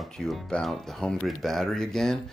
175 wanting to talk to you about the HomeGrid battery again.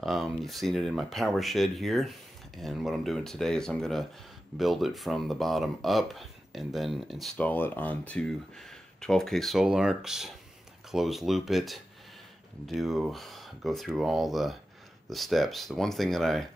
Um, you've seen it in my power shed here and what I'm doing today is I'm going to build it from the bottom up and then install it onto 12K Sol-Arks, close loop it, and do go through all the, the steps. The one thing that I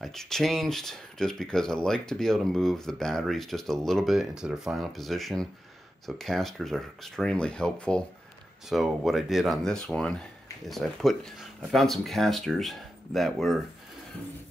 I changed just because I like to be able to move the batteries just a little bit into their final position so casters are extremely helpful. So what I did on this one is I put, I found some casters that were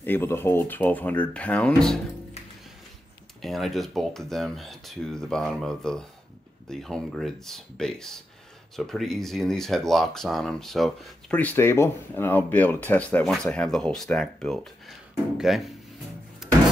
able to hold 1200 pounds and I just bolted them to the bottom of the, the HomeGrid's base. So pretty easy and these had locks on them. So it's pretty stable and I'll be able to test that once I have the whole stack built. Okay.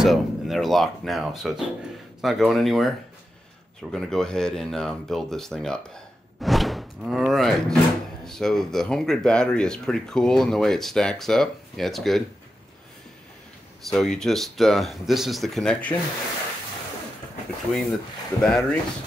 So, and they're locked now. So it's, it's not going anywhere. So we're going to go ahead and um, build this thing up. All right, so the HomeGrid battery is pretty cool in the way it stacks up. Yeah, it's good. So you just, uh, this is the connection between the, the batteries.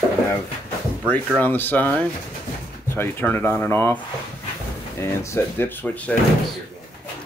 You have a breaker on the side. That's how you turn it on and off. And set dip switch settings.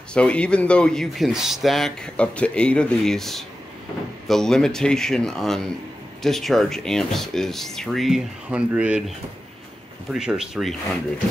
So even though you can stack up to eight of these, the limitation on discharge amps is 300 I'm pretty sure it's 300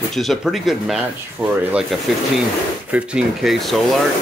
which is a pretty good match for a like a 15 15k Sol-Ark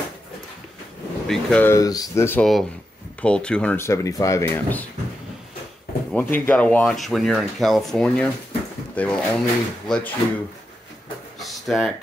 because this will pull 275 amps one thing you got to watch when you're in California they will only let you stack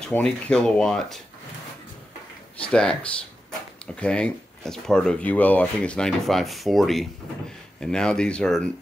20 kilowatt stacks okay as part of UL, I think it's 9540. And now these are,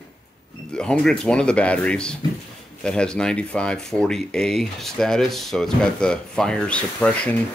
HomeGrid's one of the batteries that has 9540A status. So it's got the fire suppression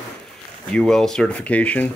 UL certification.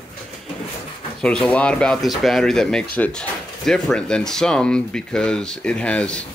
So there's a lot about this battery that makes it different than some because it has,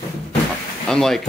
unlike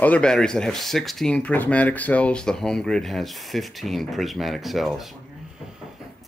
other batteries that have 16 prismatic cells, the HomeGrid has 15 prismatic cells.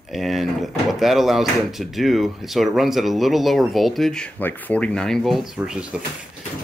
And what that allows them to do, is so it runs at a little lower voltage, like 49 volts, versus the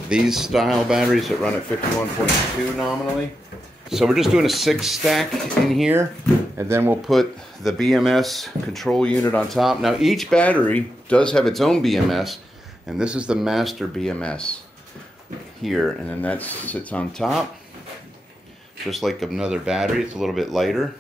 these style batteries that run at 51.2 nominally. So we're just doing a six stack in here, and then we'll put the BMS control unit on top. Now each battery does have its own BMS, and this is the master BMS here, and then that sits on top, just like another battery. It's a little bit lighter.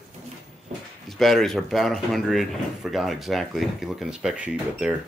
These batteries are about 100, I forgot exactly, you can look in the spec sheet, but they're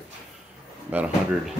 about 100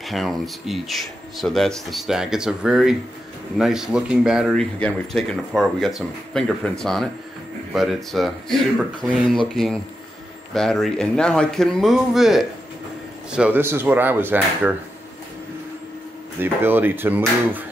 pounds each. So that's the stack. It's a very nice looking battery. Again, we've taken it apart. We got some fingerprints on it, but it's a super clean looking battery. And now I can move it. So this is what I was after. The ability to move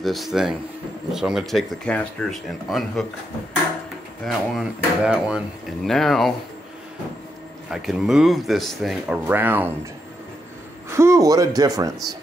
this thing. So I'm going to take the casters and unhook that one and that one. And now I can move this thing around. Whew, what a difference.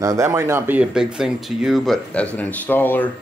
Now that might not be a big thing to you, but as an installer,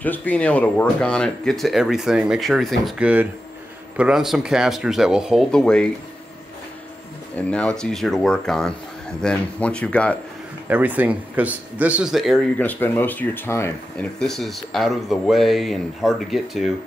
just being able to work on it, get to everything, make sure everything's good, put it on some casters that will hold the weight, and now it's easier to work on. And then once you've got everything because this is the area you're going to spend most of your time. And if this is out of the way and hard to get to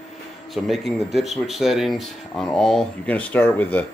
so making the dip switch settings on all you're going to start with the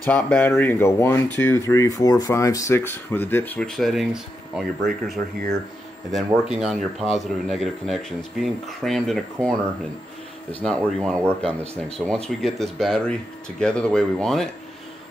top battery and go one two three four five six with the dip switch settings. All your breakers are here. And then working on your positive and negative connections. Being crammed in a corner and is not where you want to work on this thing. So once we get this battery together the way we want it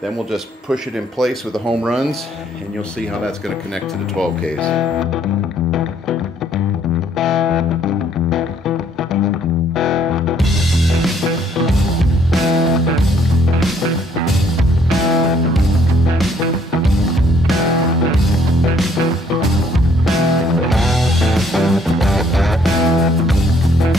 then we'll just push it in place with the home runs and you'll see how that's going to connect to the 12Ks.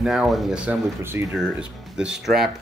Now in the assembly procedure is the strap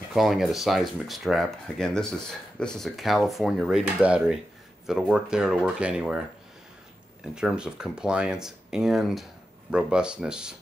I'm calling it a seismic strap. Again, this is this is a California rated battery. If it'll work there, it'll work anywhere. In terms of compliance and robustness.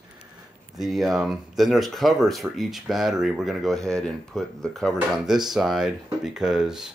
The um, then there's covers for each battery. We're going to go ahead and put the covers on this side because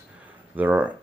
there are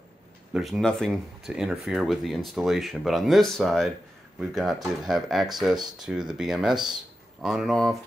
there's nothing to interfere with the installation. But on this side, we've got to have access to the BMS on and off,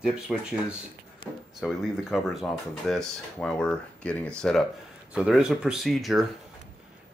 dip switches. So we leave the covers off of this while we're getting it set up. So there is a procedure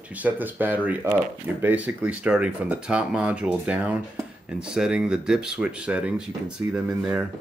to set this battery up. You're basically starting from the top module down and setting the dip switch settings. You can see them in there.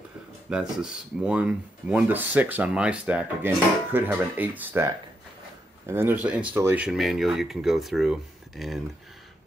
That's this one, one to six on my stack. Again, you could have an eight stack. And then there's the installation manual you can go through. And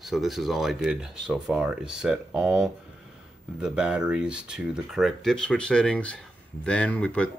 so this is all I did so far is set all the batteries to the correct dip switch settings. Then we put,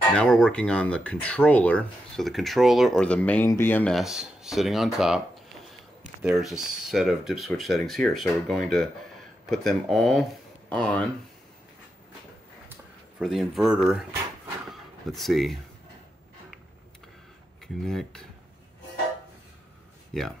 now we're working on the controller. So the controller or the main BMS sitting on top, there's a set of dip switch settings here. So we're going to put them all on for the inverter. Let's see. Connect. Yeah.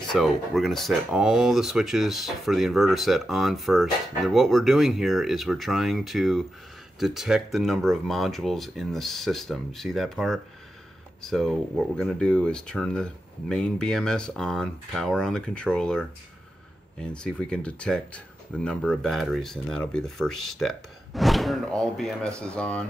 So we're going to set all the switches for the inverter set on first. And what we're doing here is we're trying to detect the number of modules in the system. See that part? So what we're going to do is turn the main BMS on, power on the controller, and see if we can detect the number of batteries, and that'll be the first step. I Turned all BMSs on.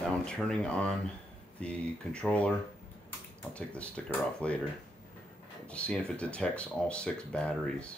Now I'm turning on the controller. I'll take the sticker off later. Seeing if it detects all six batteries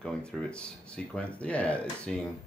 going through its sequence. Yeah, it's seeing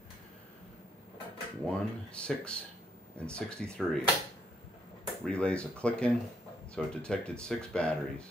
one, six, and 63. Relays are clicking, so it detected six batteries.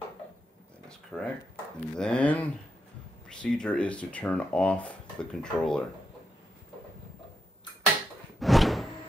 That is correct. And then procedure is to turn off the controller.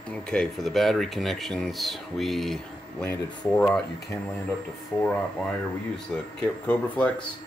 Okay, for the battery connections, we landed 4-aught. You can land up to 4-aught wire. We use the Cobra Flex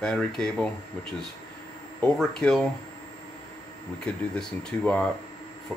battery cable, which is overkill. We could do this in 2-aught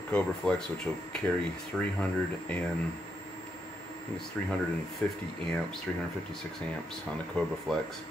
Cobra Flex, which will carry 300 and I think it's 350 amps, 356 amps on the Cobra Flex.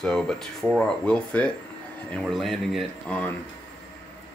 So, but 4-aught will fit, and we're landing it on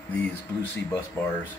these Blue Sea bus bars.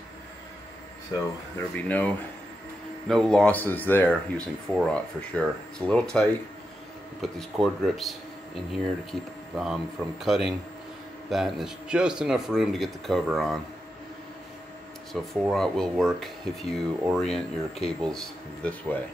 So there'll be no no losses there using 4-aught for sure. It's a little tight. Put these cord grips in here to keep um, from cutting that, and there's just enough room to get the cover on. So 4-aught will work if you orient your cables this way.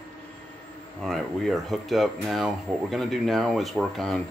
Alright, we are hooked up now. What we're going to do now is work on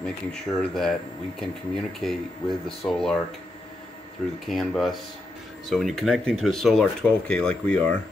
making sure that we can communicate with the Sol-Ark through the CAN bus. So when you're connecting to a Sol-Ark 12K like we are,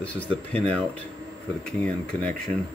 this is the pinout for the CAN connection.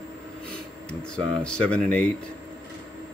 It's uh, 7 and 8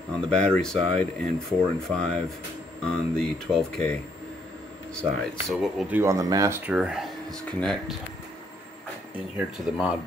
on the battery side and 4 and 5 on the 12K side. So what we'll do on the master is connect in here to the mod,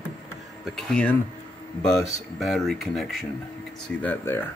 the CAN bus battery connection. You can see that there.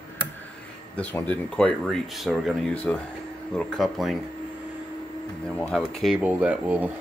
This one didn't quite reach, so we're going to use a little coupling. And then we'll have a cable that will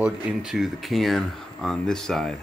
plug into the CAN on this side.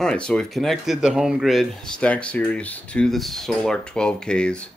All right, so we've connected the HomeGrid Stack Series to the Sol-Ark 12Ks.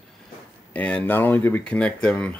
And not only did we connect them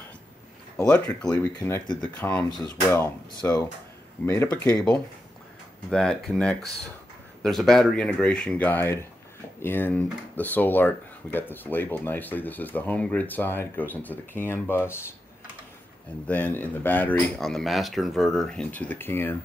electrically, we connected the comms as well. So we made up a cable that connects, there's a battery integration guide in the Sol-Ark. We got this labeled nicely. This is the HomeGrid side, goes into the CAN bus and then in the battery on the master inverter into the CAN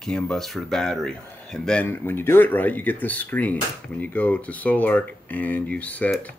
CAN bus for the battery. And then when you do it right you get this screen. When you go to Sol-Ark and you set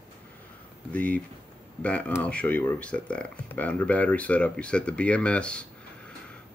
the bat I'll show you where we set that. Under battery setup you set the BMS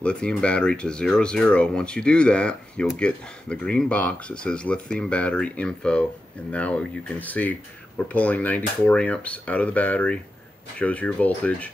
lithium battery to zero zero. Once you do that you'll get the green box that says lithium battery info. And now you can see we're pulling 94 amps out of the battery. Shows your voltage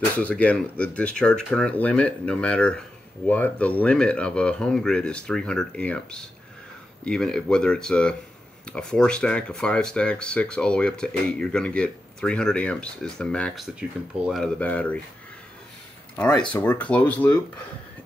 this is again the discharge current limit, no matter what. The limit of a HomeGrid is 300 amps. Even if, whether it's a, a four stack, a five stack, six, all the way up to eight, you're going to get 300 amps is the max that you can pull out of the battery. All right, so we're closed loop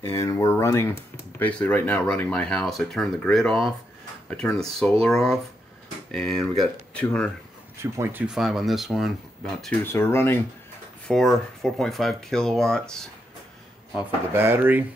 and we're running, basically right now running my house. I turned the grid off, I turned the solar off, and we got 200, 2.25 on this one, about two. So we're running four, 4.5 kilowatts off of the battery.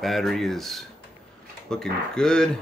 Battery is looking good.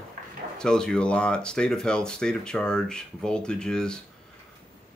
Tells you a lot. State of health, state of charge, voltages,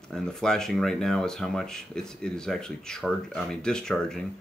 and the flashing right now is how much it's it is actually charge. I mean discharging,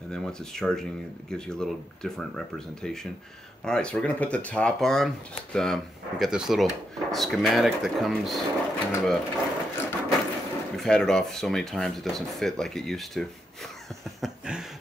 and then once it's charging, it gives you a little different representation. All right, so we're gonna put the top on. Just um, we got this little schematic that comes kind of a. Had it off so many times it doesn't fit like it used to.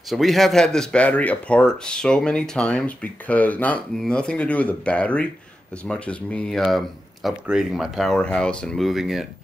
so we have had this battery apart so many times because not nothing to do with the battery as much as me um, upgrading my powerhouse and moving it.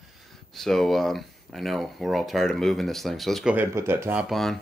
So um, I know we're all tired of moving this thing. So let's go ahead and put that top on.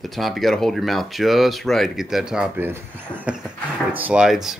The top, you got to hold your mouth just right to get that top in. it slides.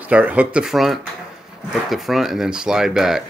Start hook the front, hook the front, and then slide back.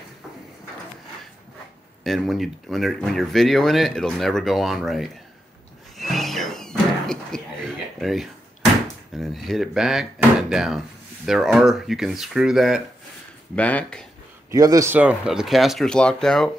And when you when they're when you're videoing it, it'll never go on right. there you go. And then hit it back and then down. There are you can screw that back. Do you have this? Uh, are the casters locked out?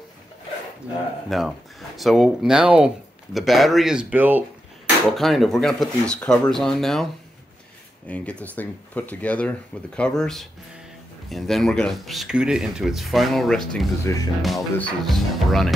No. So now the battery is built. Well, kind of. We're going to put these covers on now and get this thing put together with the covers. And then we're going to scoot it into its final resting position while this is running.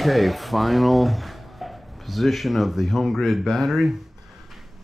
Okay, final position of the HomeGrid battery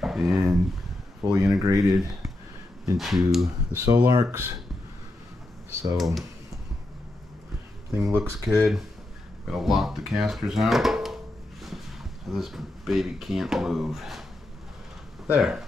and fully integrated into the Sol-Arks. So thing looks good. Gonna lock the casters out so this baby can't move. There.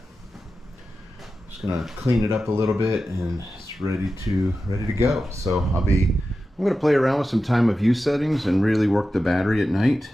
Just gonna clean it up a little bit and it's ready to ready to go. So I'll be I'm to play around with some time of use settings and really work the battery at night.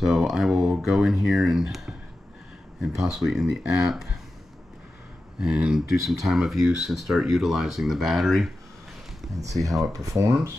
So I will go in here and and possibly in the app and do some time of use and start utilizing the battery and see how it performs.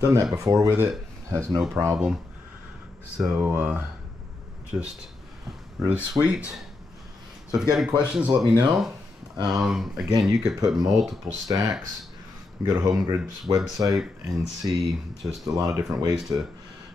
Done that before with it, has no problem. So uh, just really sweet. So if you got any questions, let me know. Um, again, you could put multiple stacks go to HomeGrid's website and see just a lot of different ways to,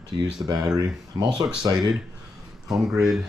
to use the battery. I'm also excited. HomeGrid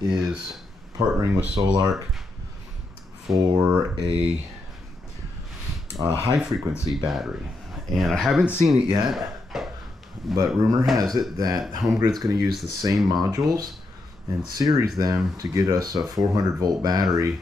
is partnering with Sol-Ark for a, a high frequency battery. And I haven't seen it yet, but rumor has it that HomeGrid's going to use the same modules and series them to get us a 400 volt battery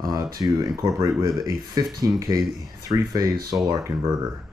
uh, to incorporate with a 15K three-phase solar converter.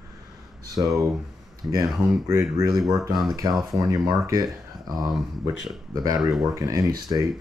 So again, HomeGrid really worked on the California market, um, which the battery will work in any state,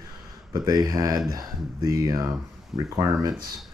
but they had the uh, requirements.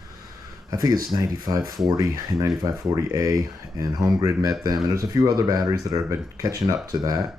I think it's 9540 and 9540A, and HomeGrid met them. And there's a few other batteries that have been catching up to that,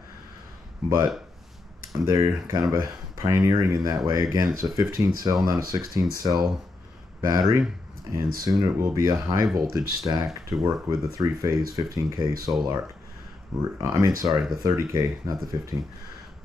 but they're kind of a pioneering in that way. Again, it's a 15 cell, not a 16 cell battery and soon it will be a high voltage stack to work with the three phase 15k Sol-Ark. I mean, sorry, the 30k, not the 15,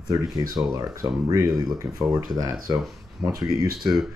the 30k Sol-Ark. So I'm really looking forward to that. So once we get used to,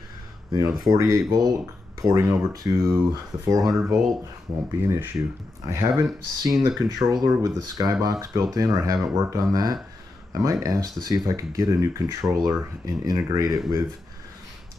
you know, the 48 volt porting over to the 400 volt won't be an issue. I haven't seen the controller with the Skybox built in, or I haven't worked on that. I might ask to see if I could get a new controller and integrate it with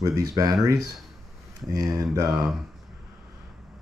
with these batteries and um,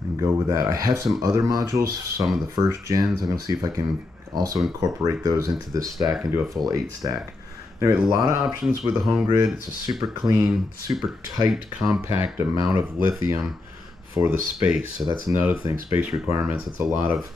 and go with that. I have some other modules, some of the first gens. I'm going to see if I can also incorporate those into this stack and do a full eight stack. Anyway, a lot of options with the HomeGrid. It's a super clean, super tight, compact amount of lithium for the space. So that's another thing. Space requirements. It's a lot of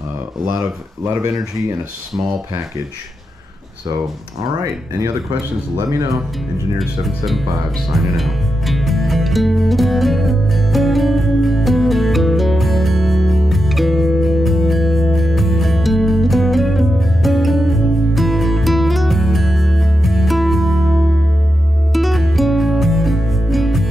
uh, a lot of a lot of energy in a small package. So, all right. Any other questions? Let me know. Engineer 775 signing out.